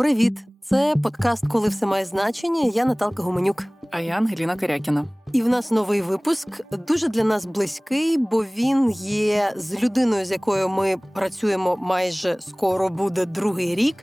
Привіт! Це подкаст Коли все має значення. Я Наталка Гуменюк. А я Ангеліна Карякіна. І в нас новий випуск дуже для нас близький, бо він є з людиною, з якою ми працюємо майже скоро буде другий рік.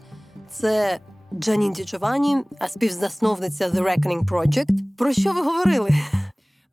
Це Джанін Діджовані, співзасновниця The Reckoning Project. Про що ви говорили?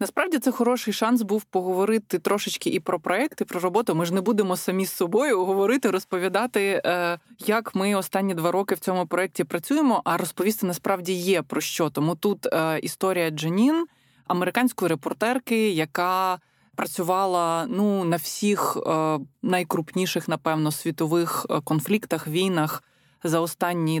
Насправді це хороший шанс був поговорити трошечки і про проект, і про роботу. Ми ж не будемо самі з собою говорити, розповідати, е, як ми останні два роки в цьому проєкті працюємо. А розповісти насправді є про що. Тому тут е, історія Джанін, американської репортерки, яка працювала ну на всіх е, найкрупніших, напевно, світових конфліктах, війнах за останні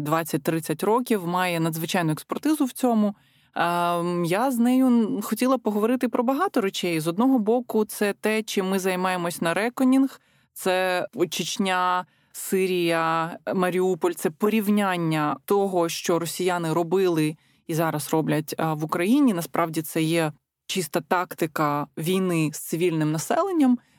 20-30 років, має надзвичайну експертизу в цьому. Ем, я з нею хотіла поговорити про багато речей. З одного боку, це те, чим ми займаємось на реконінг, це Чечня. Сирія, Маріуполь це порівняння того, що росіяни робили і зараз роблять в Україні. Насправді це є чиста тактика війни з цивільним населенням,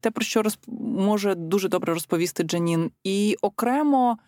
те про що розп... може дуже добре розповісти Джанін, і окремо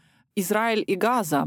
Ізраїль і Газа.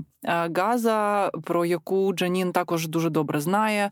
Газа, про яку Джанін також дуже добре знає.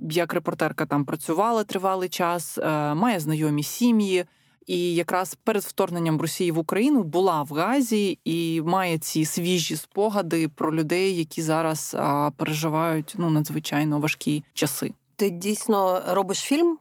Як репортерка там працювала тривалий час, має знайомі сім'ї, і якраз перед вторгненням Росії в Україну була в Газі і має ці свіжі спогади про людей, які зараз переживають ну надзвичайно важкі часи. Ти дійсно робиш фільм,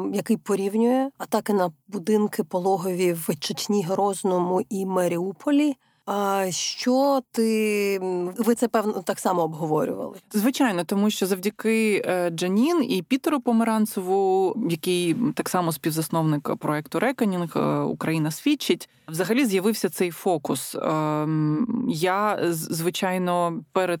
який порівнює атаки на будинки пологові в Чечні, Грозному і Маріуполі. А що ти ви це певно так само обговорювали? Звичайно, тому що завдяки е, Джанін і Пітеру Померанцеву, який так само співзасновник проекту Реконінг е, Україна свідчить, взагалі з'явився цей фокус. Ем, я звичайно, перед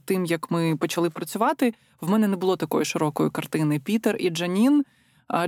тим як ми почали працювати, в мене не було такої широкої картини. Пітер і Джанін.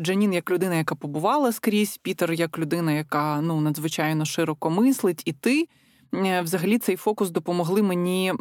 Джанін як людина, яка побувала скрізь, Пітер як людина, яка ну надзвичайно широко мислить, і ти. Е, взагалі цей фокус допомогли мені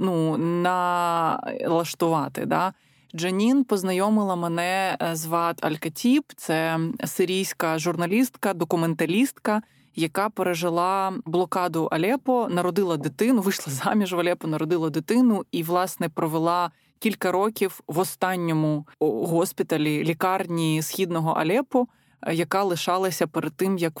ну, налаштувати. Да? Джанін познайомила мене е, з Ват Алькатіп, це сирійська журналістка, документалістка, яка пережила блокаду Алепо, народила дитину, вийшла заміж в Алепо, народила дитину і, власне, провела кілька років в останньому госпіталі лікарні східного Алепо яка лишалася перед тим, як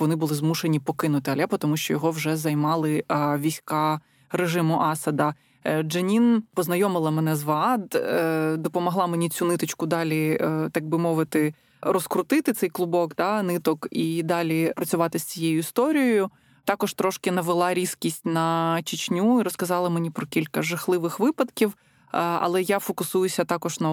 вони були змушені покинути Алепо, тому що його вже займали війська режиму Асада. Е, Джанін познайомила мене з ВААД, е, допомогла мені цю ниточку далі, е, так би мовити, розкрутити цей клубок да, ниток і далі працювати з цією історією. Також трошки навела різкість на Чечню і розказала мені про кілька жахливих випадків. Але я фокусуюся також на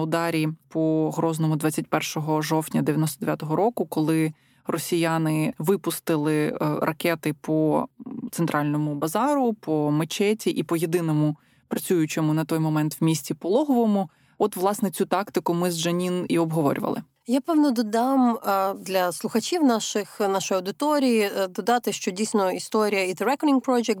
ударі по Грозному 21 жовтня 99-го року, коли росіяни випустили е, ракети по центральному базару, по мечеті і по єдиному працюючому на той момент в місті пологовому. От, власне, цю тактику ми з Джанін і обговорювали. Я певно додам для слухачів наших нашої аудиторії е, додати, що дійсно історія і The Reckoning Project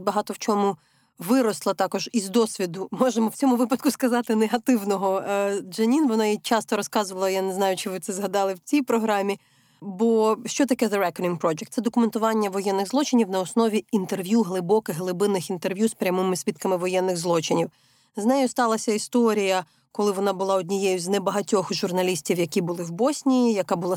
багато в чому виросла також із досвіду, можемо в цьому випадку сказати, негативного е, Джанін. Вона їй часто розказувала, я не знаю, чи ви це згадали в цій програмі. Бо що таке The Reckoning Project? Це документування воєнних злочинів на основі інтерв'ю, глибоких глибинних інтерв'ю з прямими свідками воєнних злочинів. З нею сталася історія, коли вона була однією з небагатьох журналістів, які були в Боснії, яка була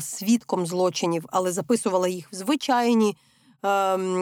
свідком злочинів, але записувала їх в звичайні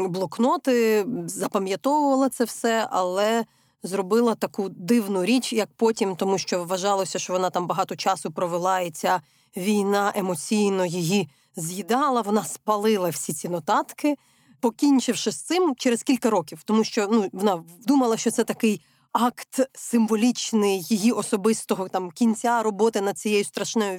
блокноти, запам'ятовувала це все, але зробила таку дивну річ, як потім, тому що вважалося, що вона там багато часу провела, і ця війна емоційно її з'їдала. Вона спалила всі ці нотатки, покінчивши з цим через кілька років, тому що ну вона думала, що це такий. Акт символічний її особистого там кінця роботи над цією страшною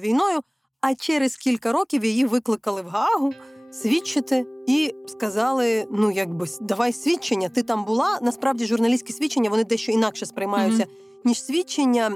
війною. А через кілька років її викликали в Гагу свідчити і сказали: ну, якби давай свідчення. Ти там була. Насправді журналістські свідчення вони дещо інакше сприймаються. Mm-hmm. Ніж свідчення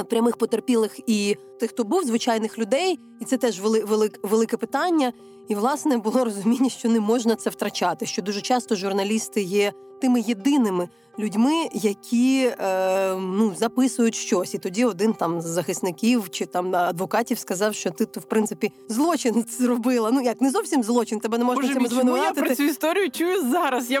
прямих потерпілих і тих, хто був, звичайних людей, і це теж вели, вели, велике питання. І власне було розуміння, що не можна це втрачати. Що дуже часто журналісти є тими єдиними людьми, які е, ну записують щось. І тоді один там з захисників чи там адвокатів сказав, що ти то в принципі злочин зробила. Ну як не зовсім злочин, тебе не можна цьому звинуватити. Я про цю історію чую зараз. Я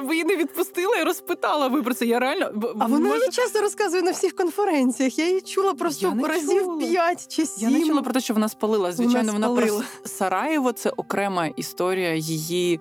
б її не відпустила і розпитала ви про це. Я реально а вона може... часто розказує на всіх конференціях. Я її чула просто разів чула. п'ять чи сім. Я не чула про те, що вона спалила. Звичайно, вона, вона про Сараєво. Це окрема історія її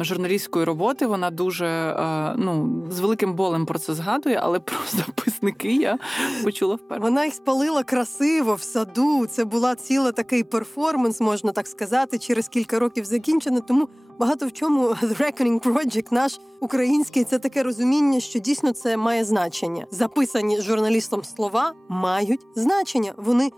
журналістської роботи. Вона дуже е, ну з великим болем про це згадує, але про записники я почула вперше. Вона їх спалила красиво в саду. Це була ціла такий перформанс, можна так сказати. Через кілька років закінчено. Тому багато в чому The Reckoning Project наш український це таке розуміння, що дійсно це має значення. Записані журналістом слова мають значення. Вони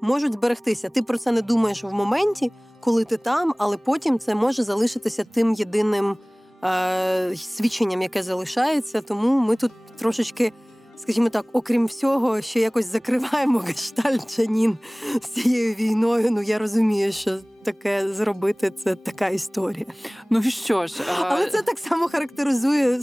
можуть зберегтися. Ти про це не думаєш в моменті коли ти там, але потім це може залишитися тим єдиним е, свідченням, яке залишається. Тому ми тут трошечки, скажімо так, окрім всього, ще якось закриваємо гештальт Джанін з цією війною. Ну я розумію, що. Таке зробити це така історія. Ну що ж, але це так само характеризує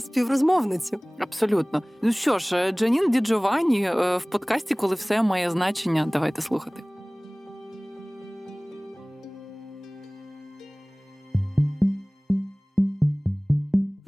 співрозмовницю. Абсолютно. Ну що ж, Джанін Діджовані е, в подкасті, коли все має значення. Давайте слухати.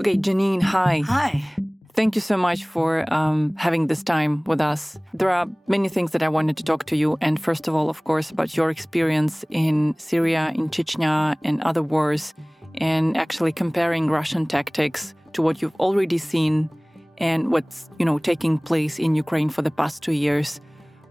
Okay, Janine, hi. Hi. Thank you so much for um, having this time with us. There are many things that I wanted to talk to you. And first of all, of course, about your experience in Syria, in Chechnya, and other wars, and actually comparing Russian tactics to what you've already seen and what's you know taking place in Ukraine for the past two years.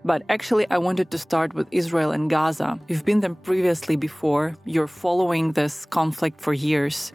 But actually, I wanted to start with Israel and Gaza. You've been there previously before. You're following this conflict for years.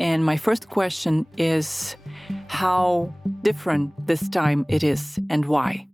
And my first question is how different this time it is and why?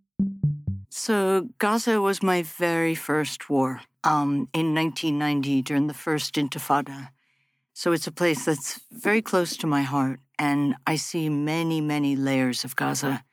So, Gaza was my very first war um, in 1990 during the first Intifada. So, it's a place that's very close to my heart. And I see many, many layers of Gaza.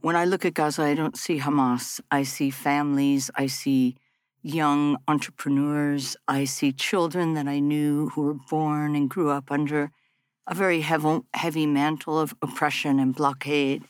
When I look at Gaza, I don't see Hamas. I see families. I see young entrepreneurs. I see children that I knew who were born and grew up under a very heavy, heavy mantle of oppression and blockade.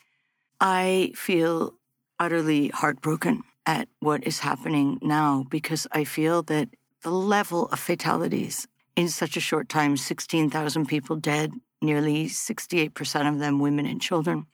I feel utterly heartbroken at what is happening now because I feel that the level of fatalities in such a short time 16,000 people dead, nearly 68% of them women and children.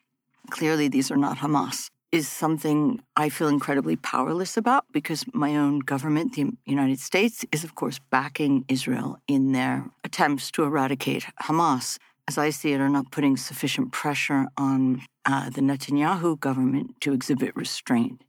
Clearly, these are not Hamas is something I feel incredibly powerless about because my own government, the United States, is of course backing Israel in their attempts to eradicate Hamas. As I see it, are not putting sufficient pressure on uh, the Netanyahu government to exhibit restraint.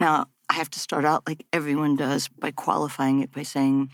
Now, I have to start out like everyone does by qualifying it by saying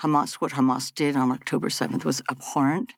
Hamas, what Hamas did on October 7th was abhorrent.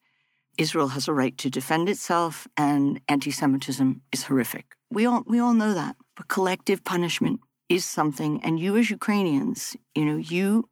Israel has a right to defend itself, and anti Semitism is horrific. We all, we all know that. But collective punishment is something, and you as Ukrainians, you know, you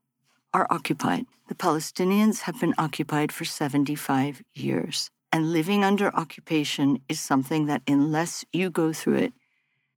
are occupied. The Palestinians have been occupied for 75 years. And living under occupation is something that, unless you go through it,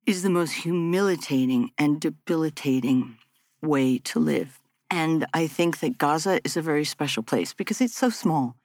is the most humiliating and debilitating way to live. And I think that Gaza is a very special place because it's so small.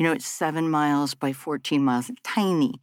You know, it's seven miles by 14 miles, tiny.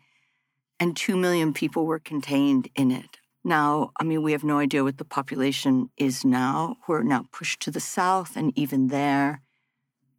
And 2 million people were contained in it. Now, I mean, we have no idea what the population is now. We're now pushed to the south, and even there,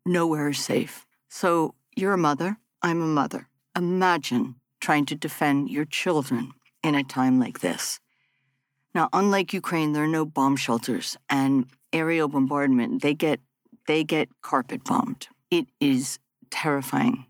nowhere is safe. So you're a mother, I'm a mother. Imagine trying to defend your children in a time like this. Now, unlike Ukraine, there are no bomb shelters and aerial bombardment. They get they get carpet bombed. It is terrifying.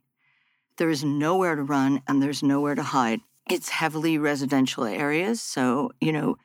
There is nowhere to run and there's nowhere to hide. It's heavily residential areas, so, you know,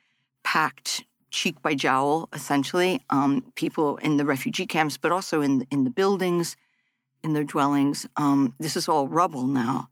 packed cheek by jowl, essentially. Um, people in the refugee camps, but also in, in the buildings, in their dwellings. Um, this is all rubble now.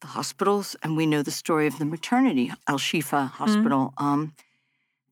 The hospitals, and we know the story of the maternity, Al Shifa Hospital. Mm-hmm. Um,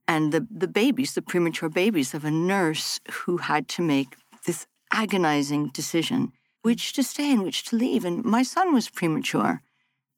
and the, the babies, the premature babies of a nurse who had to make this agonizing decision which to stay and which to leave. And my son was premature.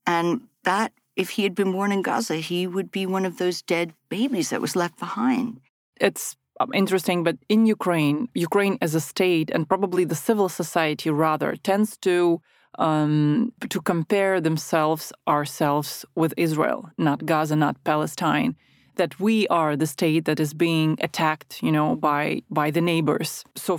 And that, if he had been born in Gaza, he would be one of those dead babies that was left behind. It's um, interesting, but in Ukraine, Ukraine as a state and probably the civil society rather tends to um, to compare themselves ourselves with Israel, not Gaza, not Palestine. That we are the state that is being attacked, you know, by by the neighbors. So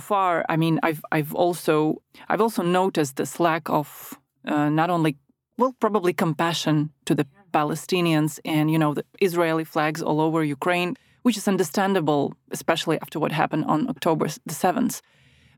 far, I mean, I've I've also I've also noticed this lack of uh, not only well probably compassion to the Palestinians and you know the Israeli flags all over Ukraine, which is understandable, especially after what happened on October the seventh.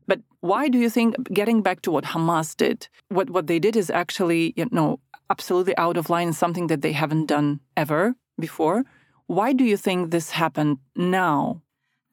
But why do you think, getting back to what Hamas did, what, what they did is actually, you know, absolutely out of line, something that they haven't done ever before? Why do you think this happened now?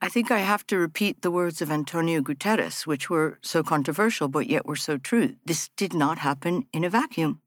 I think I have to repeat the words of Antonio Guterres, which were so controversial, but yet were so true. This did not happen in a vacuum.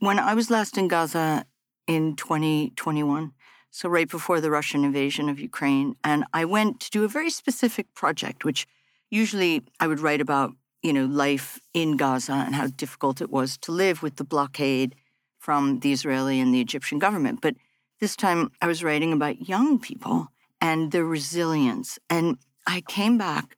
When I was last in Gaza in 2021, so right before the Russian invasion of Ukraine, and I went to do a very specific project, which usually I would write about, you know, life in Gaza and how difficult it was to live with the blockade from the Israeli and the Egyptian government. But this time I was writing about young people and their resilience. And I came back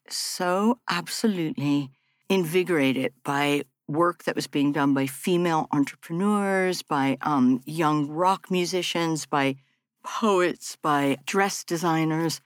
so absolutely invigorated by work that was being done by female entrepreneurs, by um, young rock musicians, by poets, by dress designers.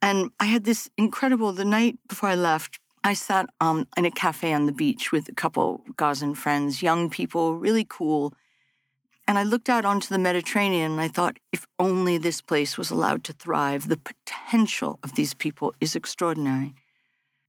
And I had this incredible, the night before I left, I sat um, in a cafe on the beach with a couple of Gazan friends, young people, really cool. And I looked out onto the Mediterranean and I thought, if only this place was allowed to thrive, the potential of these people is extraordinary.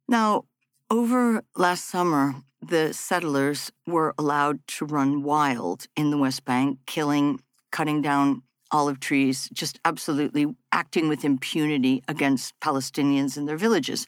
Now, over last summer, the settlers were allowed to run wild in the West Bank, killing, cutting down olive trees, just absolutely acting with impunity against Palestinians in their villages.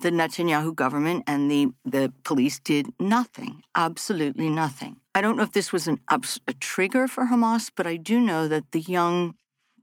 The Netanyahu government and the, the police did nothing, absolutely nothing. I don't know if this was an, a trigger for Hamas, but I do know that the young,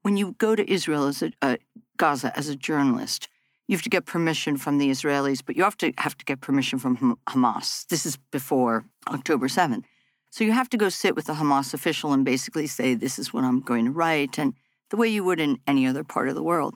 when you go to Israel as a, uh, Gaza as a journalist, you have to get permission from the Israelis, but you have to have to get permission from Hamas. This is before October 7th. So you have to go sit with a Hamas official and basically say, This is what I'm going to write, and the way you would in any other part of the world.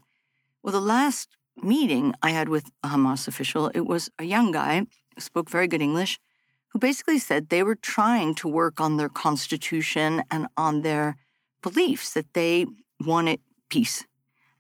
Well, the last meeting I had with a Hamas official, it was a young guy spoke very good English, who basically said they were trying to work on their constitution and on their beliefs that they wanted peace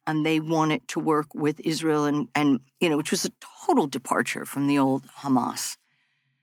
and they wanted to work with Israel and, and you know, which was a total departure from the old Hamas.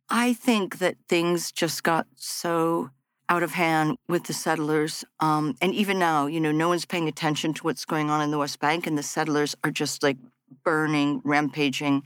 I think that things just got so out of hand with the settlers. Um, and even now, you know, no one's paying attention to what's going on in the West Bank, and the settlers are just like burning, rampaging,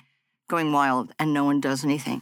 going wild, and no one does anything.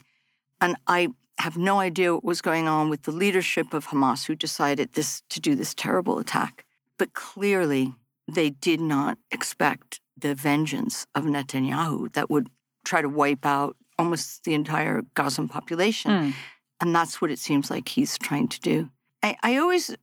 And I have no idea what was going on with the leadership of Hamas who decided this to do this terrible attack. But clearly, they did not expect the vengeance of Netanyahu that would try to wipe out almost the entire Gazan population. Mm. And that's what it seems like he's trying to do. I, I always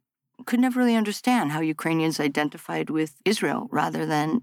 could never really understand how Ukrainians identified with Israel rather than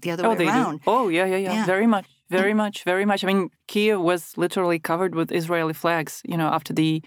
the other oh, way around. Do. Oh, yeah, yeah, yeah, yeah. Very much, very much, very much. I mean, Kiev was literally covered with Israeli flags, you know, after the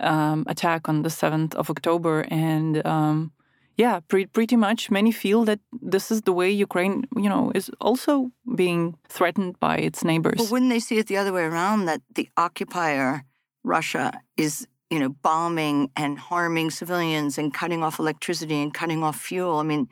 um, attack on the 7th of October. And um, yeah, pre- pretty much many feel that this is the way Ukraine, you know, is also being threatened by its neighbors. But wouldn't they see it the other way around that the occupier, Russia, is, you know, bombing and harming civilians and cutting off electricity and cutting off fuel? I mean,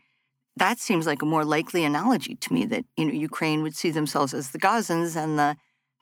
that seems like a more likely analogy to me that, you know, Ukraine would see themselves as the Gazans and the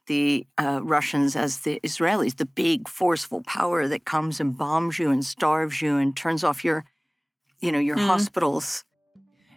the uh, Russians as the Israelis, the big forceful power that comes and bombs you and starves you and turns off your you know your mm. hospitals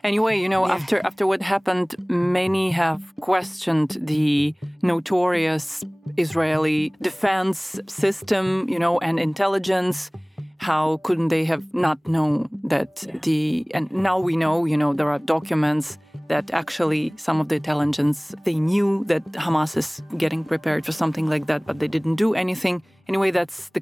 Anyway, you know, yeah. after after what happened, many have questioned the notorious Israeli defense system, you know, and intelligence. How couldn't they have not known that the and now we know, you know, there are documents that actually some of the intelligence they knew that Hamas is getting prepared for something like that, but they didn't do anything. Anyway, that's the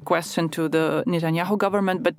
question to the Netanyahu government, but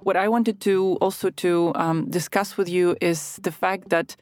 what I wanted to also to um, discuss with you is the fact that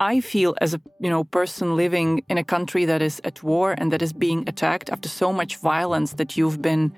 I feel as a you know person living in a country that is at war and that is being attacked after so much violence that you've been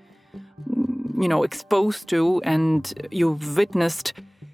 you know exposed to and you've witnessed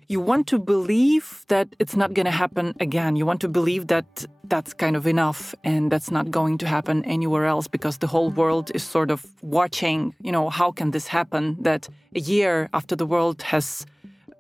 you want to believe that it's not going to happen again. You want to believe that that's kind of enough and that's not going to happen anywhere else because the whole world is sort of watching, you know, how can this happen that a year after the world has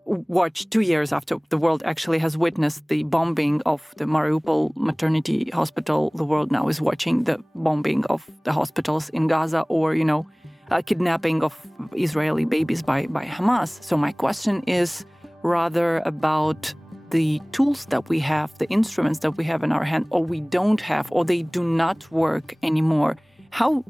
watched, two years after the world actually has witnessed the bombing of the Mariupol maternity hospital, the world now is watching the bombing of the hospitals in Gaza or, you know, Uh, kidnapping of Israeli babies by, by Hamas. So my question is, rather about the tools that we have, the instruments that we have in our hand, or we don't have, or they do not work anymore. How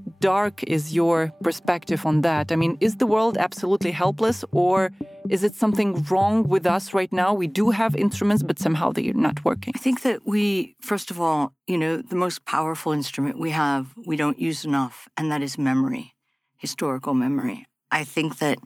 dark is your perspective on that? I mean, is the world absolutely helpless, or is it something wrong with us right now? We do have instruments, but somehow they're not working. I think that we, first of all, you know, the most powerful instrument we have, we don't use enough, and that is memory, historical memory. I think that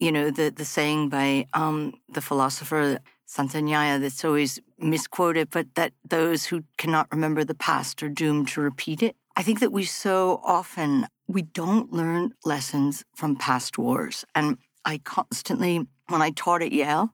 you know, the, the saying by um, the philosopher Santayana that's always misquoted, but that those who cannot remember the past are doomed to repeat it. I think that we so often we don't learn lessons from past wars. And I constantly, when I taught at Yale,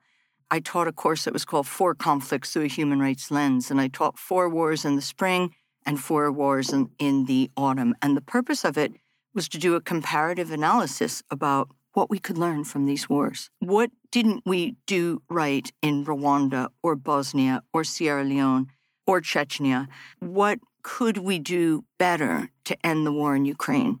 I taught a course that was called Four Conflicts Through a Human Rights Lens. And I taught four wars in the spring and four wars in, in the autumn. And the purpose of it was to do a comparative analysis about what we could learn from these wars. What didn't we do right in Rwanda or Bosnia or Sierra Leone or Chechnya? What could we do better to end the war in Ukraine?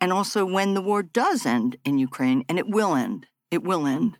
And also, when the war does end in Ukraine, and it will end, it will end.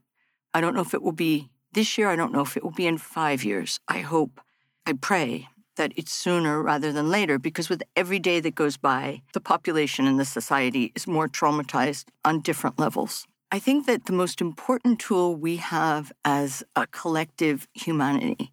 I don't know if it will be this year. I don't know if it will be in five years. I hope, I pray that it's sooner rather than later because with every day that goes by, the population and the society is more traumatized on different levels. I think that the most important tool we have as a collective humanity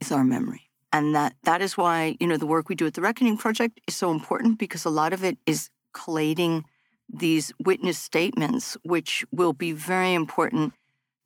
is our memory. And that that is why, you know, the work we do at the Reckoning Project is so important because a lot of it is collating these witness statements, which will be very important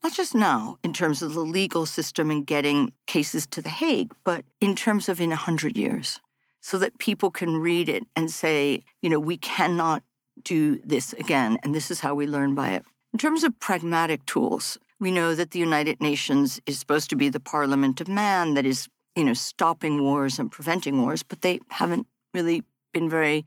not just now in terms of the legal system and getting cases to The Hague, but in terms of in 100 years, so that people can read it and say, you know, we cannot do this again, and this is how we learn by it. In terms of pragmatic tools, we know that the United Nations is supposed to be the parliament of man that is, you know, stopping wars and preventing wars, but they haven't really been very.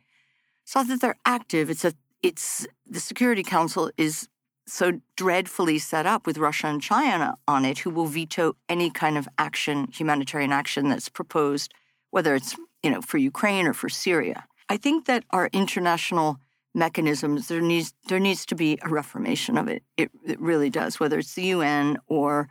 It's not that they're active. It's a. It's the Security Council is so dreadfully set up with Russia and China on it, who will veto any kind of action, humanitarian action that's proposed, whether it's you know for Ukraine or for Syria. I think that our international mechanisms there needs there needs to be a reformation of it. It, it really does, whether it's the UN or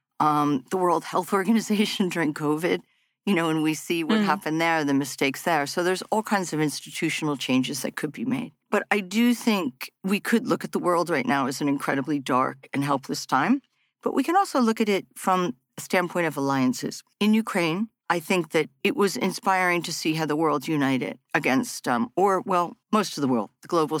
um, the World Health Organization during COVID. You know, and we see what mm. happened there, the mistakes there. So there's all kinds of institutional changes that could be made. But I do think we could look at the world right now as an incredibly dark and helpless time. But we can also look at it from a standpoint of alliances. In Ukraine, I think that it was inspiring to see how the world united against, um, or well, most of the world, the global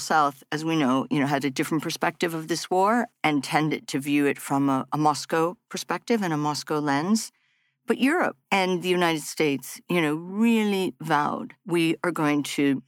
South, as we know, you know, had a different perspective of this war and tended to view it from a, a Moscow perspective and a Moscow lens. But Europe and the United States, you know, really vowed we are going to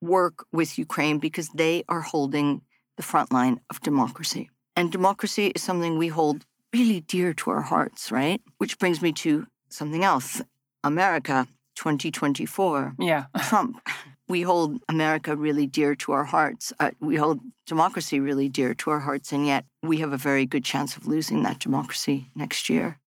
work with Ukraine because they are holding the front line of democracy. And democracy is something we hold really dear to our hearts, right? Which brings me to something else America 2024. Yeah. Trump. We hold America really dear to our hearts. Uh, we hold democracy really dear to our hearts, and yet we have a very good chance of losing that democracy next year.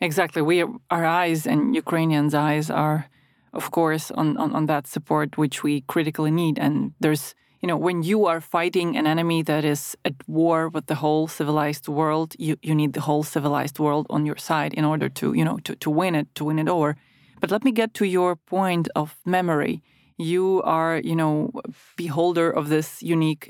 Exactly. We, our eyes and Ukrainians' eyes are of course, on, on, on that support which we critically need. And there's, you know, when you are fighting an enemy that is at war with the whole civilized world, you, you need the whole civilized world on your side in order to, you know, to, to win it, to win it over. But let me get to your point of memory. You are, you know, beholder of this unique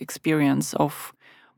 experience of,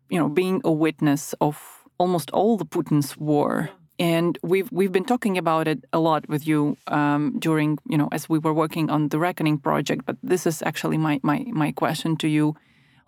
you know, being a witness of almost all the Putin's war and we've we've been talking about it a lot with you um, during you know as we were working on the reckoning project but this is actually my my my question to you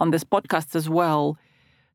on this podcast as well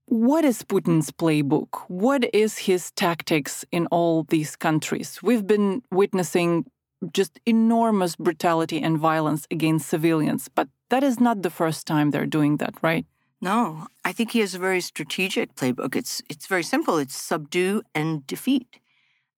what is putin's playbook what is his tactics in all these countries we've been witnessing just enormous brutality and violence against civilians but that is not the first time they're doing that right no, I think he has a very strategic playbook. It's it's very simple. It's subdue and defeat.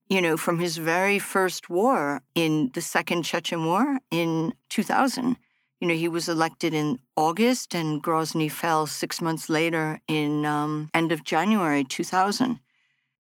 You know, from his very first war in the Second Chechen War in 2000. You know, he was elected in August and Grozny fell six months later in um, end of January 2000.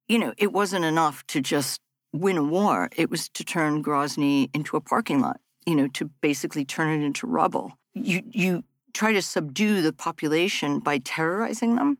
You know, it wasn't enough to just win a war. It was to turn Grozny into a parking lot, you know, to basically turn it into rubble. You, you try to subdue the population by terrorizing them,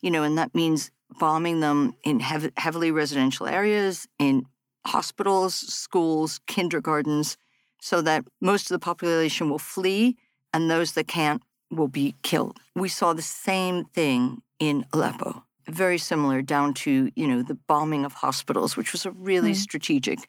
you know, and that means bombing them in hev- heavily residential areas, in hospitals, schools, kindergartens, so that most of the population will flee and those that can't will be killed. We saw the same thing in Aleppo, very similar down to, you know, the bombing of hospitals, which was a really mm. strategic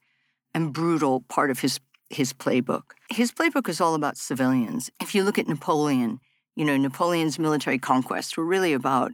and brutal part of his his playbook. His playbook is all about civilians. If you look at Napoleon, you know, Napoleon's military conquests were really about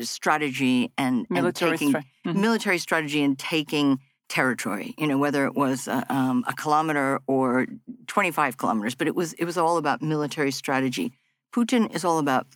strategy and, military and taking stra- mm-hmm. military strategy and taking territory. You know, whether it was a, um, a kilometer or 25 kilometers, but it was it was all about military strategy. Putin is all about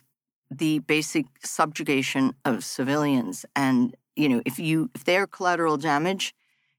the basic subjugation of civilians, and you know, if you if they're collateral damage,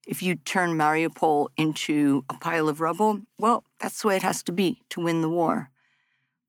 if you turn Mariupol into a pile of rubble, well, that's the way it has to be to win the war.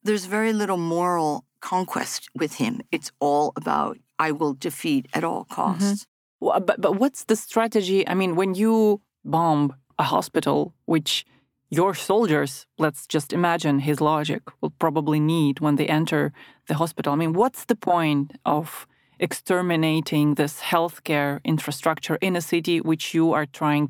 There's very little moral conquest with him. It's all about I will defeat at all mm-hmm. costs. Mm-hmm. Well, but but what's the strategy? I mean, when you bomb a hospital, which your soldiers, let's just imagine his logic, will probably need when they enter the hospital. I mean, what's the point of exterminating this healthcare infrastructure in a city which you are trying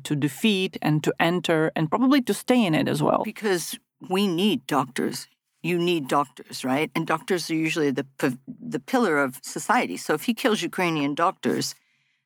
to defeat and to enter and probably to stay in it as well? Because we need doctors you need doctors, right? And doctors are usually the the pillar of society. So if he kills Ukrainian doctors,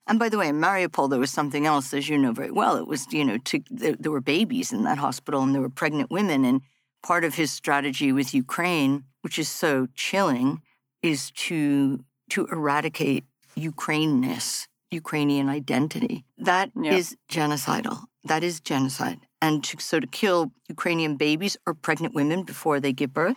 and by the way, in Mariupol there was something else, as you know very well. It was you know to, there, there were babies in that hospital and there were pregnant women, and part of his strategy with Ukraine, which is so chilling, is to to eradicate Ukraineness, Ukrainian identity. That yeah. is genocidal. That is genocide and to, so to kill Ukrainian babies or pregnant women before they give birth,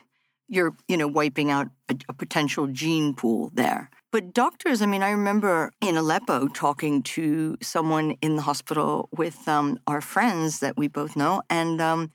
you're you know wiping out a, a, potential gene pool there. But doctors, I mean, I remember in Aleppo talking to someone in the hospital with um, our friends that we both know, and um,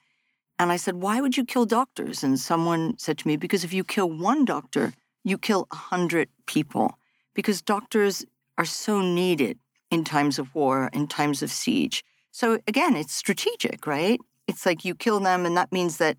and I said, "Why would you kill doctors?" And someone said to me, "Because if you kill one doctor, you kill a hundred people, because doctors are so needed in times of war, in times of siege." So again, it's strategic, right? It's like you kill them, and that means that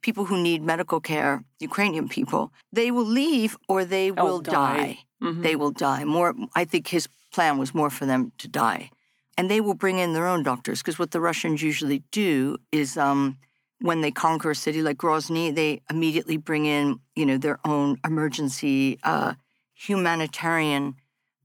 people who need medical care, Ukrainian people, they will leave or they oh, will die. die. Mm-hmm. They will die. More, I think his plan was more for them to die, and they will bring in their own doctors because what the Russians usually do is. Um, when they conquer a city like Grozny, they immediately bring in, you know, their own emergency uh, humanitarian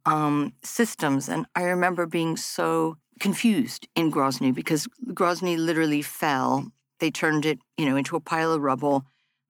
um, systems. And I remember being so confused in Grozny because Grozny literally fell. They turned it, you know, into a pile of rubble.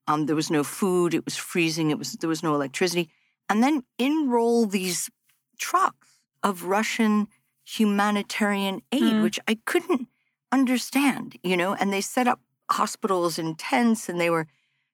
Um, there was no food. It was freezing. It was there was no electricity. And then in roll these trucks of Russian humanitarian aid, mm. which I couldn't understand, you know. And they set up hospitals and tents, and they were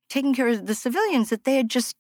taking care of the civilians that they had just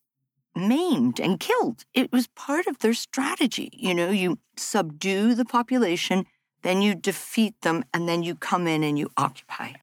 maimed and killed. It was part of their strategy. You know, you subdue the population then you defeat them, and then you come in and you occupy.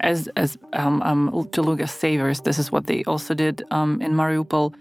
As as um, um, Teluga saviors, this is what they also did um, in Mariupol.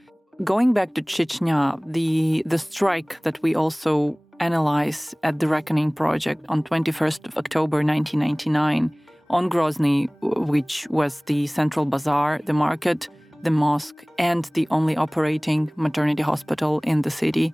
Going back to Chechnya, the the strike that we also analyze at the Reckoning Project on 21st of October 1999 on Grozny, which was the central bazaar, the market, the mosque, and the only operating maternity hospital in the city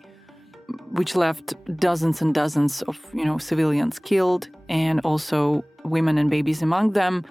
which left dozens and dozens of you know civilians killed and also women and babies among them.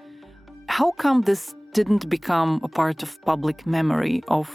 How come this didn't become a part of public memory of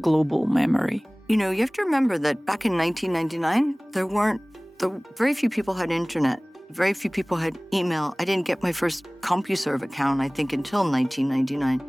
global memory? You know, you have to remember that back in 1999, there weren't the very few people had internet. Very few people had email. I didn't get my first CompuServe account, I think, until 1999.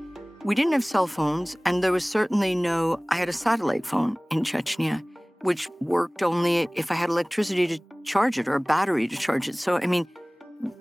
We didn't have cell phones, and there was certainly no. I had a satellite phone in Chechnya which worked only if I had electricity to charge it or a battery to charge it. So, I mean,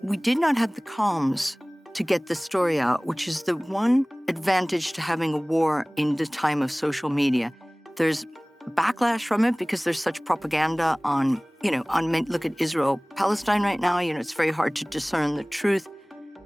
we did not have the comms to get the story out, which is the one advantage to having a war in the time of social media. There's backlash from it because there's such propaganda on, you know, on look at Israel Palestine right now. You know, it's very hard to discern the truth.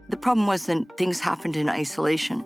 The problem was that things happened in isolation.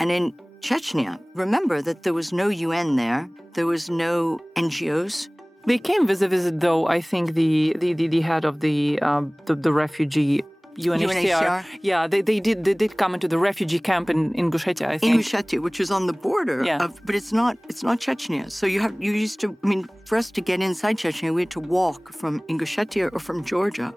And in Chechnya, remember that there was no UN there, there was no NGOs. They came visit visit though. I think the the, the, the head of the, um, the the refugee UNHCR. UNHCR. Yeah, they, they did they did come into the refugee camp in, in Gushetia, I think. In Gushetia, which is on the border yeah. of but it's not it's not Chechnya. So you have you used to I mean, for us to get inside Chechnya, we had to walk from Ingushetia or from Georgia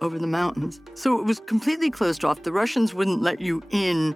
over the mountains. So it was completely closed off. The Russians wouldn't let you in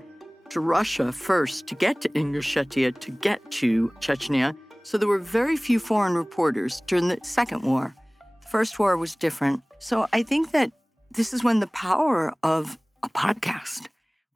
to Russia first to get to Ingushetia to get to Chechnya. So there were very few foreign reporters during the second war. The first war was different. So I think that this is when the power of a podcast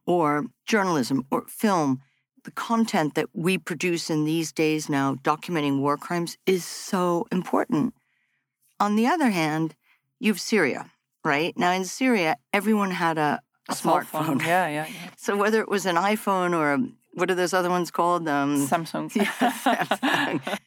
or journalism or film, the content that we produce in these days now, documenting war crimes, is so important. On the other hand, you have Syria, right? Now, in Syria, everyone had a, a, smartphone. Yeah, yeah, yeah. So whether it was an iPhone or a, what are those other ones called? Um, Samsung. Yeah, Samsung.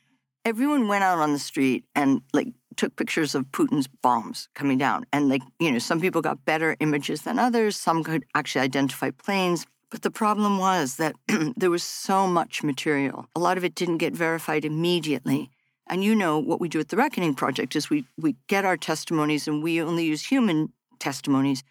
everyone went out on the street and like took pictures of Putin's bombs coming down. And like, you know, some people got better images than others, some could actually identify planes. But the problem was that there was so much material. A lot of it didn't get verified immediately. And you know what we do at the Reckoning Project is we we get our testimonies and we only use human testimonies.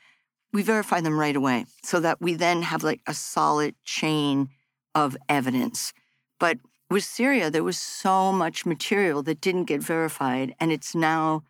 We verify them right away so that we then have like a solid chain of evidence. But with Syria, there was so much material that didn't get verified, and it's now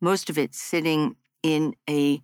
most of it sitting in a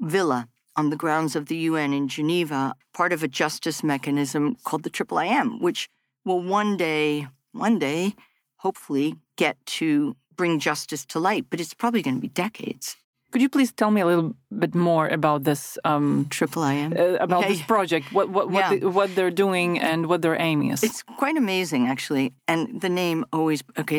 villa on the grounds of the UN in Geneva, part of a justice mechanism called the Triple IM, which will one day, one day, hopefully get to bring justice to light, but it's probably going to be decades. Could you please tell me a little bit more about this um, Triple IM uh, about okay. this project? What what what, yeah. the, what, they're doing and what their aim is? It's quite amazing, actually. And the name always okay.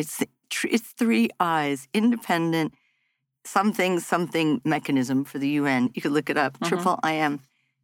It's it's three I's: independent something something mechanism for the UN. You could look it up. Mm-hmm. Triple IM.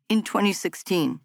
In 2016,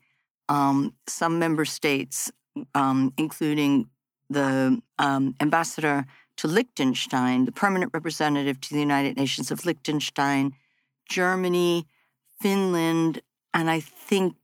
um, some member states, um, including the um, ambassador to Liechtenstein, the permanent representative to the United Nations of Liechtenstein, Germany, Finland, and I think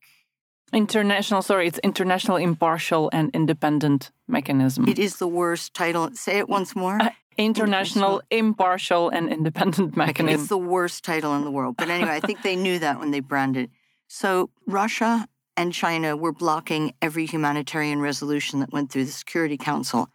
International, sorry, it's International Impartial and Independent Mechanism. It is the worst title. Say it once more. Uh, International Impartial and Independent Mechanism. It's the worst title in the world. But anyway, I think they knew that when they branded. So Russia and China were blocking every humanitarian resolution that went through the Security Council.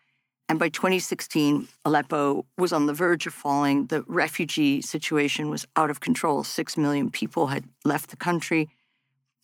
And by 2016, Aleppo was on the verge of falling. The refugee situation was out of control. Six million people had left the country.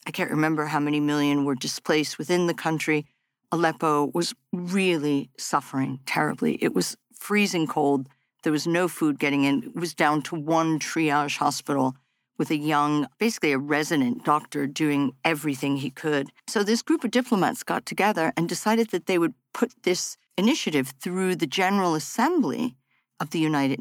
I can't remember how many million were displaced within the country. Aleppo was really suffering terribly. It was freezing cold. There was no food getting in. It was down to one triage hospital with a young, basically a resident doctor doing everything he could. So this group of diplomats got together and decided that they would put this initiative through the General Assembly of the United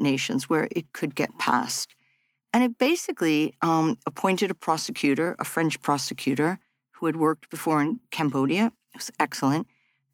Nations where it could get passed. And it basically um, appointed a prosecutor, a French prosecutor who had worked before in Cambodia. It was excellent.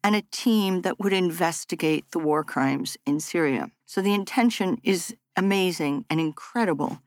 And a team that would investigate the war crimes in Syria. So the intention is amazing and incredible.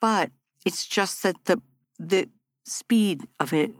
But it's just that the the speed of it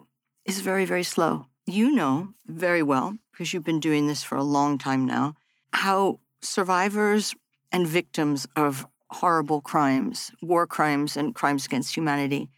is very, very slow. You know very well, because you've been doing this for a long time now, how survivors and victims of horrible crimes, war crimes and crimes against humanity,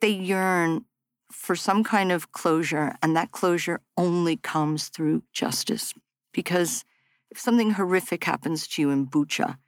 they yearn for some kind of closure, and that closure only comes through justice. Because if something horrific happens to you in Bucha,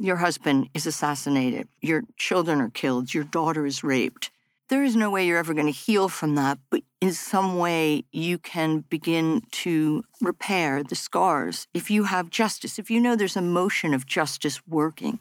your husband is assassinated, your children are killed, your daughter is raped. There is no way you're ever going to heal from that, but in some way you can begin to repair the scars if you have justice, if you know there's a motion of justice working.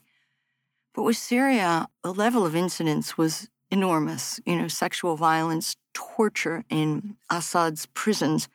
But with Syria, the level of incidents was enormous. You know, sexual violence, torture in Assad's prisons,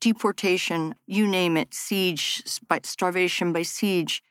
deportation, you name it, siege, by starvation by siege.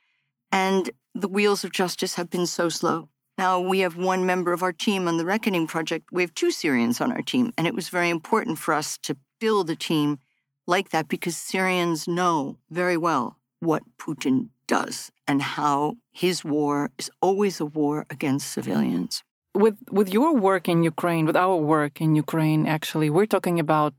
And the wheels of justice have been so slow. Now we have one member of our team on the Reckoning Project. We have two Syrians on our team. And it was very important for us to build a team like that because Syrians know very well what Putin does and how his war is always a war against civilians. With with your work in Ukraine, with our work in Ukraine, actually, we're talking about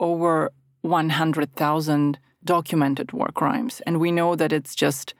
over 100,000 documented war crimes, and we know that it's just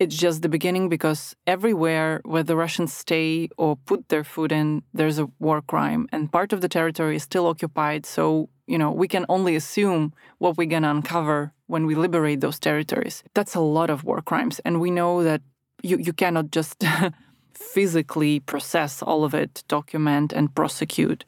it's just the beginning because everywhere where the Russians stay or put their foot in, there's a war crime, and part of the territory is still occupied. So you know we can only assume what we're gonna uncover when we liberate those territories. That's a lot of war crimes. And we know that you, you cannot just physically process all of it, document, and prosecute.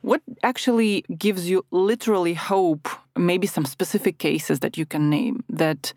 What actually gives you literally hope, maybe some specific cases that you can name, that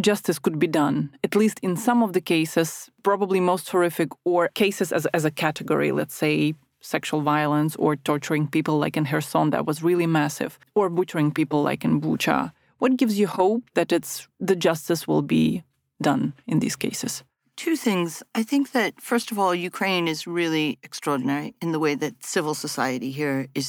justice could be done, at least in some of the cases, probably most horrific, or cases as, as a category, let's say sexual violence or torturing people like in Kherson, that was really massive, or butchering people like in Bucha. What gives you hope that it's the justice will be done in these cases? Two things. I think that, first of all, Ukraine is really extraordinary in the way that civil society here is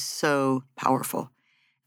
so powerful.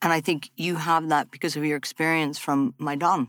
And I think you have that because of your experience from Maidan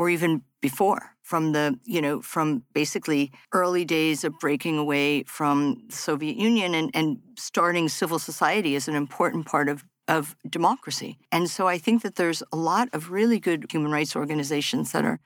or even before from the, you know, from basically early days of breaking away from Soviet Union and, and starting civil society as an important part of of democracy. And so I think that there's a lot of really good human rights organizations that are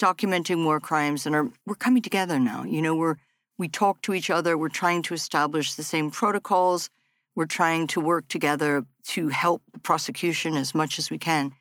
documenting war crimes and are we're coming together now. You know, we're we talk to each other, we're trying to establish the same protocols, we're trying to work together to help the prosecution as much as we can.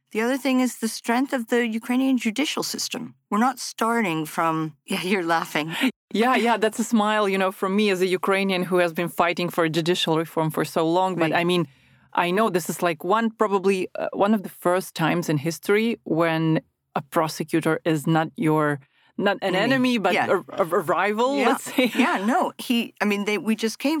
The other thing is the strength of the Ukrainian judicial system. We're not starting from, yeah, you're laughing. Yeah, yeah, that's a smile, you know, from me as a Ukrainian who has been fighting for judicial reform for so long. But I mean, I know this is like one, probably uh, one of the first times in history when a prosecutor is not your not an enemy, enemy but yeah. a, a, rival. Yeah. Let's say. Yeah, no, he. I mean, they. We just came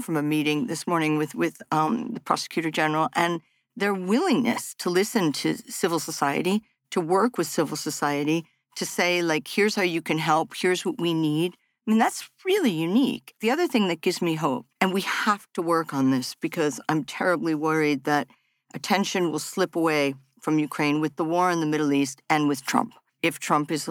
from a meeting this morning with with um, the prosecutor general, and their willingness to listen to civil society, to work with civil society, to say like, here's how you can help. Here's what we need. I mean, that's really unique. The other thing that gives me hope, and we have to work on this because I'm terribly worried that attention will slip away from Ukraine with the war in the Middle East and with Trump, if Trump is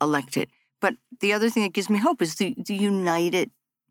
elected. But the other thing that gives me hope is the, the united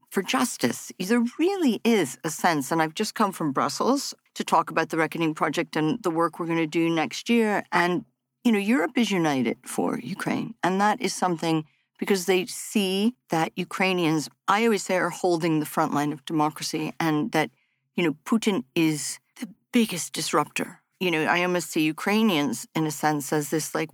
for justice. There really is a sense, and I've just come from Brussels to talk about the Reckoning Project and the work we're going to do next year. And, you know, Europe is united for Ukraine. And that is something because they see that Ukrainians, I always say, are holding the front line of democracy and that, you know, Putin is the biggest disruptor. You know, I almost see Ukrainians, in a sense, as this like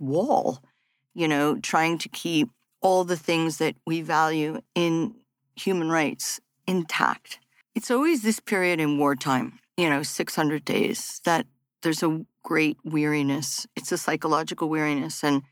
wall, you know, trying to keep all the things that we value in human rights intact. It's always this period in wartime, you know, 600 days, that there's a great weariness. It's a psychological weariness. And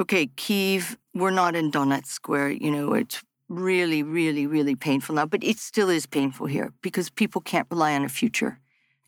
okay, Kiev, we're not in Donetsk where, you know, it's really, really, really painful now, but it still is painful here because people can't rely on a future.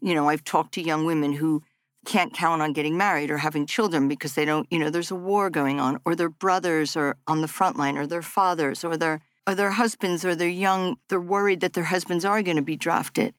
You know, I've talked to young women who can't count on getting married or having children because they don't, you know, there's a war going on, or their brothers are on the front line, or their fathers, or their or their husbands, or their young, they're worried that their husbands are going to be drafted,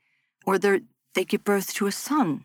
or they're they give birth to a son,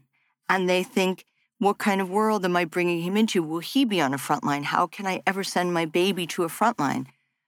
and they think, what kind of world am I bringing him into? Will he be on a front line? How can I ever send my baby to a front line?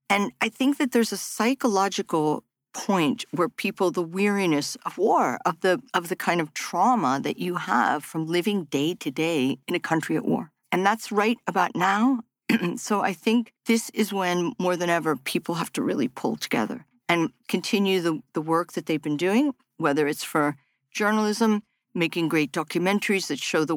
And I think that there's a psychological point where people the weariness of war of the of the kind of trauma that you have from living day to day in a country at war and that's right about now so i think this is when more than ever people have to really pull together and continue the, the work that they've been doing whether it's for journalism making great documentaries that show the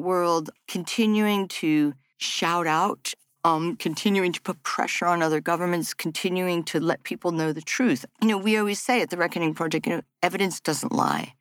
world, continuing to shout out, um, continuing to put pressure on other governments, continuing to let people know the truth. You know, we always say at the Reckoning Project, you know, evidence doesn't lie.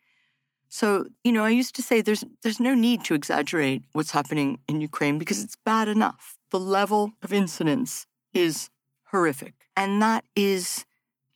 So, you know, I used to say there's there's no need to exaggerate what's happening in Ukraine because it's bad enough. The level of incidents is horrific. And that is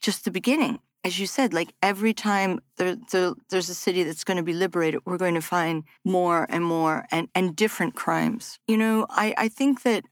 just the beginning as you said, like every time there, there, there's a city that's going to be liberated, we're going to find more and more and, and different crimes. You know, I, I think that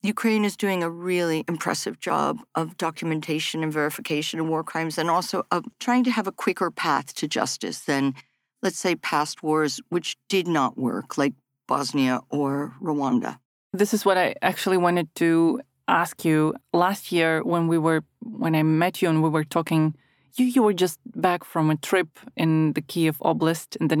Ukraine is doing a really impressive job of documentation and verification of war crimes and also of trying to have a quicker path to justice than, let's say, past wars, which did not work, like Bosnia or Rwanda. This is what I actually wanted to ask you last year when we were when I met you and we were talking you you were just back from a trip in the Kiev Oblast and then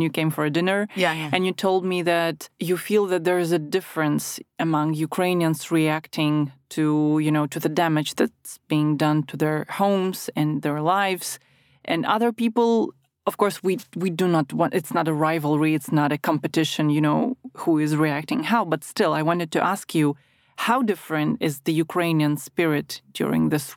you came for a dinner. Yeah, yeah. And you told me that you feel that there is a difference among Ukrainians reacting to, you know, to the damage that's being done to their homes and their lives and other people of course we we do not want it's not a rivalry, it's not a competition, you know, who is reacting how, but still I wanted to ask you how different is the Ukrainian spirit during this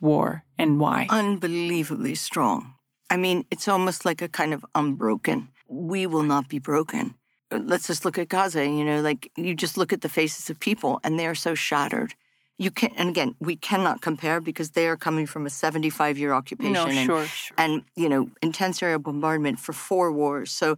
war and why? Unbelievably strong. I mean, it's almost like a kind of unbroken. We will not be broken. Let's just look at Gaza, you know, like you just look at the faces of people and they are so shattered. You can and again, we cannot compare because they are coming from a 75 year occupation no, and, sure, sure. and, you know, intense aerial bombardment for four wars. So,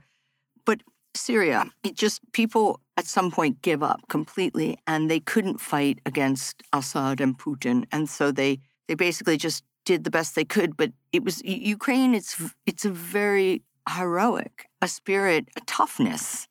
but Syria, it just people at some point give up completely and they couldn't fight against Assad and Putin. And so they they basically just did the best they could. But it was Ukraine, it's it's a very heroic, a spirit, a toughness.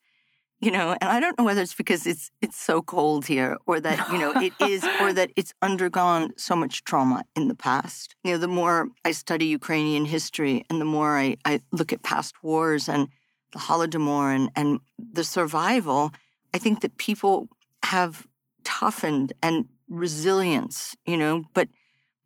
You know, and I don't know whether it's because it's it's so cold here or that, you know, it is or that it's undergone so much trauma in the past. You know, the more I study Ukrainian history and the more I, I look at past wars and the Holodomor and, and the survival, I think that people have toughened and resilience, you know, but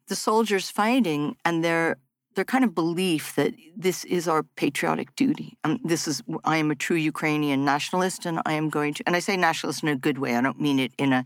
the soldiers fighting and their their kind of belief that this is our patriotic duty. Um, this is I am a true Ukrainian nationalist, and I am going to. And I say nationalist in a good way. I don't mean it in a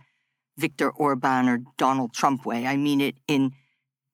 Viktor Orban or Donald Trump way. I mean it in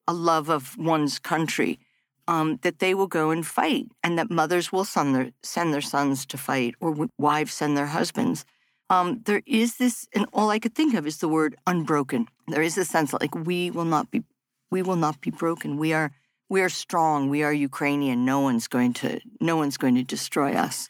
a love of one's country um, that they will go and fight, and that mothers will send their, send their sons to fight, or wives send their husbands. Um, there is this, and all I could think of is the word unbroken. There is a sense that, like we will not be, we will not be broken. We are, we are strong. We are Ukrainian. No one's going to, no one's going to destroy us.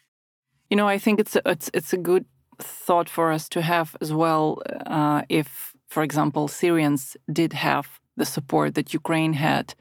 You know, I think it's a, it's it's a good thought for us to have as well. Uh, if, for example, Syrians did have the support that Ukraine had,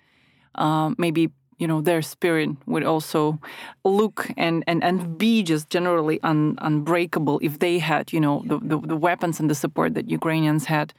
uh, maybe you know their spirit would also look and and, and be just generally un, unbreakable if they had you know the, the, the weapons and the support that Ukrainians had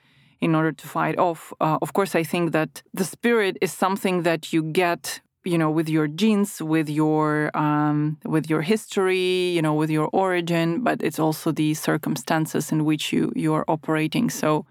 in order to fight off. Uh, of course, I think that the spirit is something that you get you know with your genes with your um, with your history you know with your origin but it's also the circumstances in which you you are operating so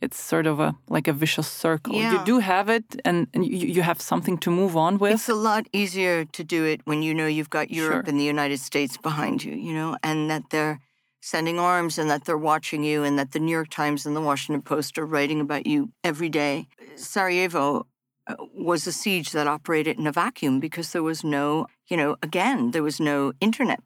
it's sort of a like a vicious circle. Yeah. You do have it, and, and you, you have something to move on with. It's a lot easier to do it when you know you've got Europe Sure. and the United States behind you, you know, and that they're sending arms and that they're watching you and that the New York Times and the Washington Post are writing about you every day. Sarajevo uh, was a siege that operated in a vacuum because there was no, you know, again, there was no internet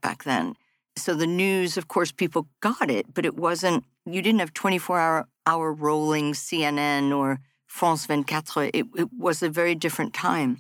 back then. So the news, of course, people got it, but it wasn't, you didn't have 24 hour, hour rolling CNN or France 24. It, it was a very different time.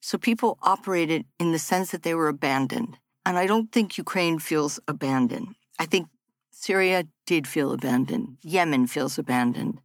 So people operated in the sense that they were abandoned. And I don't think Ukraine feels abandoned. I think Syria did feel abandoned. Yemen feels abandoned.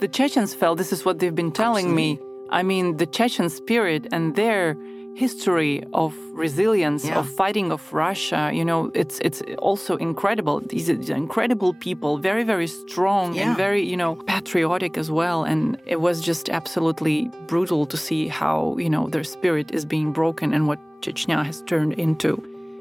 The Chechens felt this is what they've been telling me. I mean, the Chechen spirit and their history of resilience, Yeah. of fighting of Russia, you know, it's it's also incredible. These are incredible people, very very strong Yeah. and very you know patriotic as well. And it was just absolutely brutal to see how you know their spirit is being broken and what Chechnya has turned into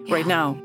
right Yeah. now.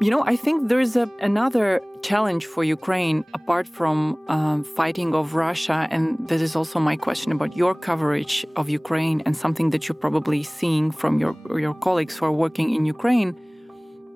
You know, I think there's a, another challenge for Ukraine apart from um, fighting of Russia, and this is also my question about your coverage of Ukraine and something that you're probably seeing from your your colleagues who are working in Ukraine.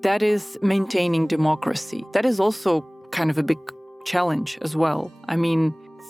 That is maintaining democracy. That is also kind of a big challenge as well. I mean,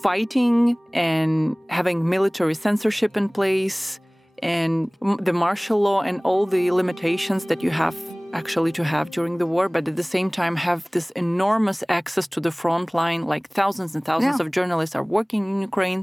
fighting and having military censorship in place and the martial law and all the limitations that you have actually to have during the war, but at the same time have this enormous access to the front line, like thousands and thousands Yeah. of journalists are working in Ukraine.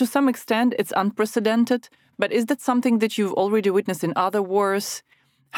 To some extent, it's unprecedented, but is that something that you've already witnessed in other wars?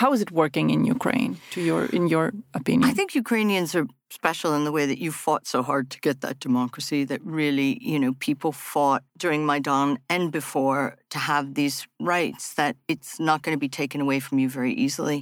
How is it working in Ukraine, to your in your opinion? I think Ukrainians are special in the way that you fought so hard to get that democracy that really, you know, people fought during Maidan and before to have these rights that it's not going to be taken away from you very easily.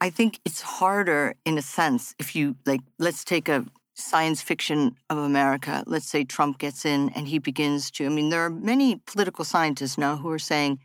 I think it's harder in a sense if you like let's take a science fiction of America. Let's say Trump gets in and he begins to, I mean, there are many political scientists now who are saying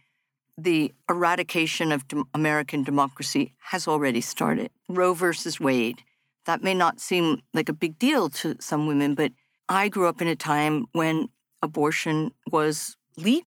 the eradication of American democracy has already started. Roe versus Wade. That may not seem like a big deal to some women, but I grew up in a time when abortion was legal.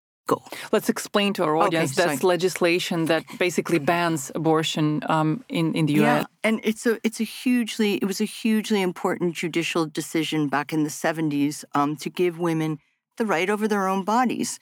Let's explain to our audience Okay, that's sorry. legislation that basically bans abortion um, in in the U.S. Yeah, and it's a it's a hugely it was a hugely important judicial decision back in the seventies um, to give women the right over their own bodies.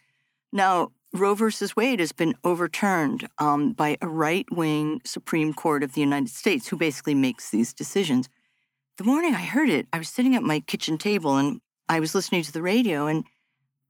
Now Roe versus Wade has been overturned um, by a right wing Supreme Court of the United States, who basically makes these decisions. The morning I heard it, I was sitting at my kitchen table and I was listening to the radio, and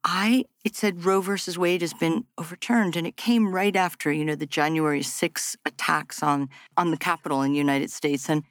I it said Roe versus Wade has been overturned, and it came right after you know the January 6 attacks on on the Capitol in the United States, and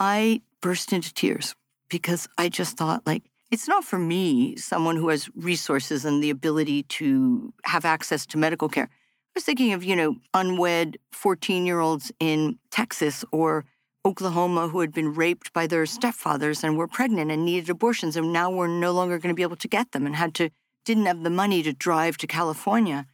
I burst into tears because I just thought like it's not for me, someone who has resources and the ability to have access to medical care. I was thinking of you know unwed 14 year olds in Texas or Oklahoma who had been raped by their stepfathers and were pregnant and needed abortions, and now were no longer going to be able to get them and had to didn't have the money to drive to California.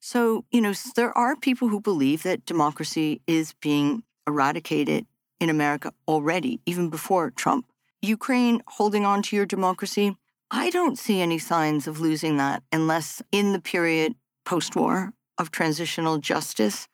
So, you know, there are people who believe that democracy is being eradicated in America already, even before Trump. Ukraine holding on to your democracy, I don't see any signs of losing that unless in the period post war of transitional justice,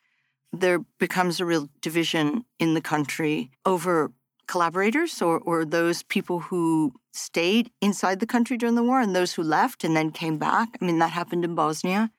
there becomes a real division in the country over collaborators or, or those people who stayed inside the country during the war and those who left and then came back. I mean, that happened in Bosnia.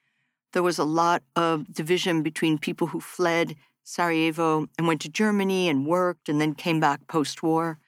There was a lot of division between people who fled Sarajevo and went to Germany and worked and then came back post war.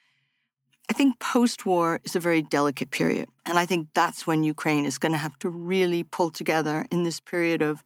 I think post war is a very delicate period. And I think that's when Ukraine is going to have to really pull together in this period of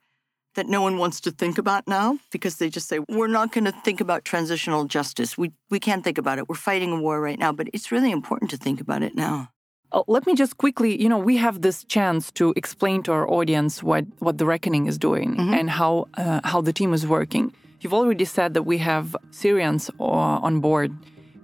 that no one wants to think about now because they just say, we're not going to think about transitional justice. We, we can't think about it. We're fighting a war right now, but it's really important to think about it now. Uh, let me just quickly, you know, we have this chance to explain to our audience what, what the reckoning is doing Mm-hmm. and how uh, how the team is working. You've already said that we have Syrians uh, on board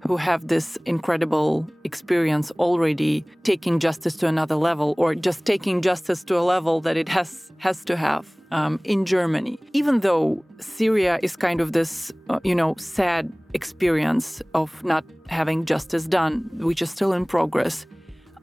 who have this incredible experience already taking justice to another level or just taking justice to a level that it has has to have um, in Germany. Even though Syria is kind of this, uh, you know, sad experience of not having justice done, which is still in progress.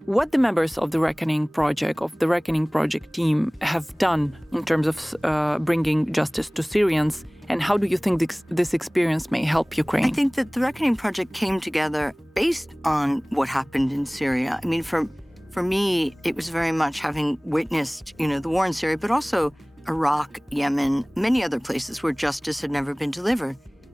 What the members of the Reckoning Project, of the Reckoning Project team, have done in terms of uh, bringing justice to Syrians, and how do you think this, this experience may help Ukraine? I think that the Reckoning Project came together based on what happened in Syria. I mean, for for me, it was very much having witnessed, you know, the war in Syria, but also Iraq, Yemen, many other places where justice had never been delivered.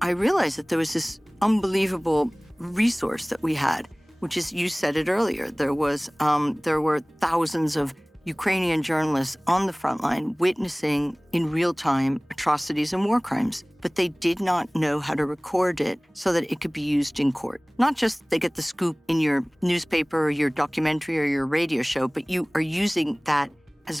I realized that there was this unbelievable resource that we had, which is you said it earlier. There was um, there were thousands of Ukrainian journalists on the front line witnessing in real time atrocities and war crimes, but they did not know how to record it so that it could be used in court. Not just they get the scoop in your newspaper or your documentary or your radio show, but you are using that as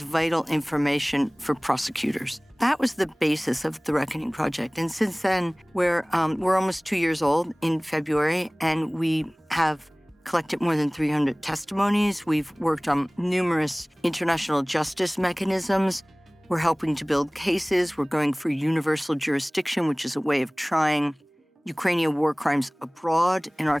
vital information for prosecutors. That was the basis of the Reckoning Project. And since then, we're, um, we're almost two years old in February, and we have collected more than 300 testimonies. We've worked on numerous international justice mechanisms. We're helping to build cases. We're going for universal jurisdiction, which is a way of trying Ukrainian war crimes abroad, in our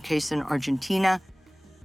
case in Argentina.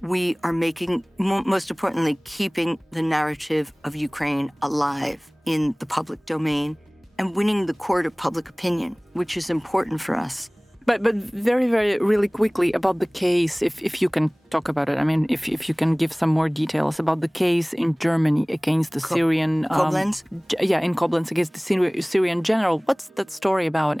We are making, mo- most importantly, keeping the narrative of Ukraine alive in the public domain and winning the court of public opinion, which is important for us. But but very very really quickly about the case, if if you can talk about it. I mean, if if you can give some more details about the case in Germany against the Syrian um, Koblenz? G- yeah, in Koblenz against the Syri- Syrian general. What's that story about?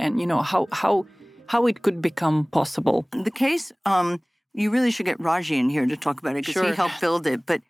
And you know how how how it could become possible. The case, um, you really should get Raji in here to talk about it because he helped build it. But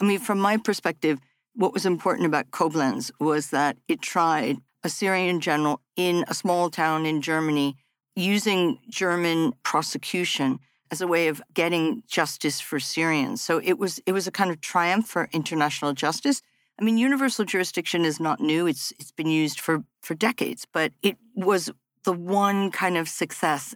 I mean, from my perspective, what was important about Koblenz was that it tried a Syrian general in a small town in Germany using German prosecution as a way of getting justice for Syrians. So it was it was a kind of triumph for international justice. I mean, universal jurisdiction is not new. It's it's been used for for decades, but it was the one kind of success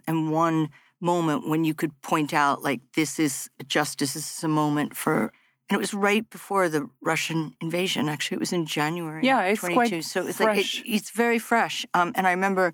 and one moment when you could point out, like, this is justice, this is a moment for. And it was right before the Russian invasion. Actually, it was in January. Yeah, it's 22. quite so it's like it, it's very fresh. Um, and I remember,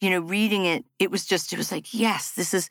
you know, reading it. It was just, it was like, yes, this is.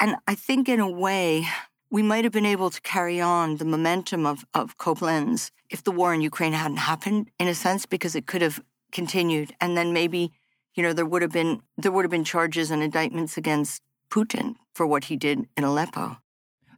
And I think in a way, we might have been able to carry on the momentum of, of Koblenz if the war in Ukraine hadn't happened, in a sense, because it could have continued. And then maybe, you know, there would have been there would have been charges and indictments against Putin for what he did in Aleppo.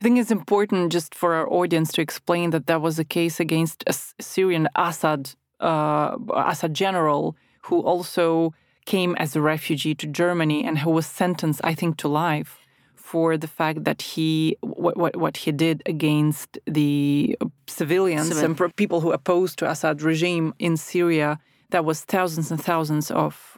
I think it's important just for our audience to explain that that was a case against a Syrian Assad uh, Assad general who also came as a refugee to Germany and who was sentenced, I think, to life for the fact that he what what, what he did against the civilians Civil. and people who opposed to Assad regime in Syria. That was thousands and thousands of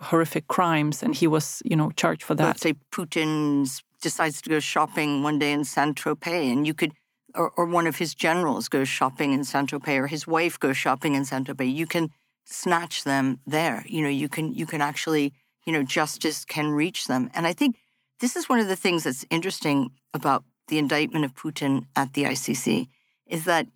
horrific crimes, and he was, you know, charged for that. Let's say Putin decides to go shopping one day in Saint Tropez, and you could, or, or one of his generals goes shopping in Saint Tropez, or his wife goes shopping in Saint Tropez. You can snatch them there. You know, you can you can actually, you know, justice can reach them, and I think this is one of the things that's interesting about the indictment of Putin at the ICC is that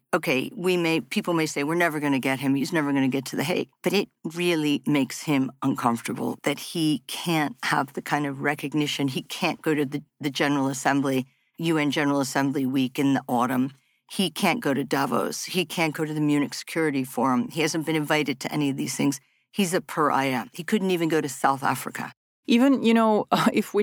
okay, we may people may say we're never going to get him, he's never going to get to the Hague, but it really makes him uncomfortable that he can't have the kind of recognition, he can't go to the, the General Assembly, UN General Assembly week in the autumn. He can't go to Davos. He can't go to the Munich Security Forum. He hasn't been invited to any of these things. He's a pariah. He couldn't even go to South Africa. Even, you know, if we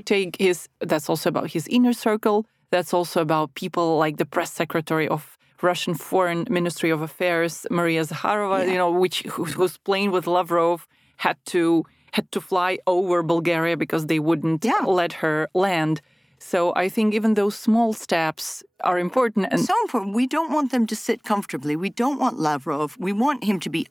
take his, that's also about his inner circle. That's also about people like the press secretary of Russian Foreign Ministry of Affairs, Maria Zakharova, yeah. you know, which whose plane with Lavrov had to had to fly over Bulgaria because they wouldn't yeah. let her land. So I think even those small steps are important and so important. We don't want them to sit comfortably. We don't want Lavrov. We want him to be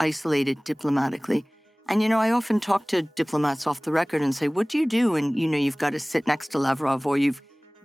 isolated diplomatically. And, you know, I often talk to diplomats off the record and say, what do you do? And, you know, you've got to sit next to Lavrov or you've,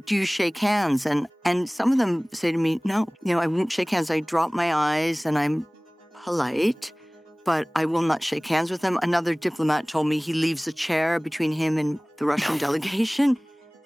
do you shake hands? And, and some of them say to me, no, you know, I won't shake hands. I drop my eyes and I'm polite, but I will not shake hands with them. Another diplomat told me he leaves a chair between him and the Russian delegation.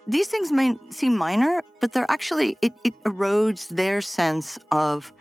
These things may seem minor, but they're actually, it, it erodes their sense of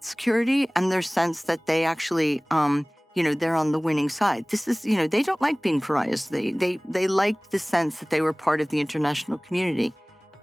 security and their sense that they actually, um, you know they're on the winning side this is you know they don't like being pariahs they they they liked the sense that they were part of the international community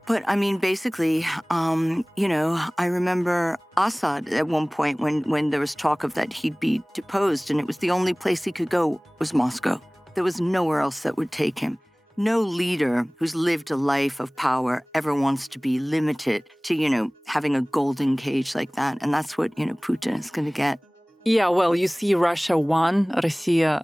but i mean basically um, you know i remember assad at one point when when there was talk of that he'd be deposed and it was the only place he could go was moscow. There was nowhere else that would take him. No leader who's lived a life of power ever wants to be limited to you know having a golden cage like that and that's what you know putin is going to get yeah, well, you see Russia One, Россия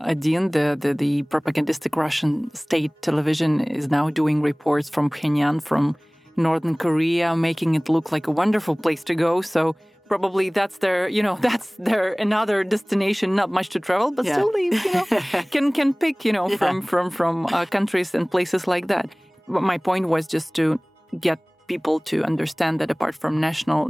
Один, the, the, the propagandistic Russian state television is now doing reports from Pyongyang, from Northern Korea, making it look like a wonderful place to go. So probably that's their, you know, that's their another destination, not much to travel, but yeah. still they, you know, can can pick, you know, yeah. from from from uh, countries and places like that. But my point was just to get people to understand that apart from national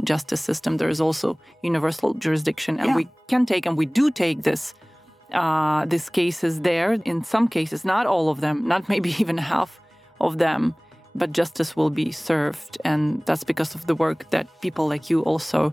justice system, there is also universal jurisdiction, and yeah. we can take and we do take this uh, these cases there. In some cases, not all of them, not maybe even half of them, but justice will be served, and that's because of the work that people like you also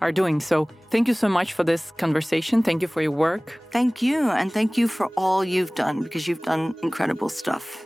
are doing. So, thank you so much for this conversation. Thank you for your work. Thank you, and thank you for all you've done because you've done incredible stuff.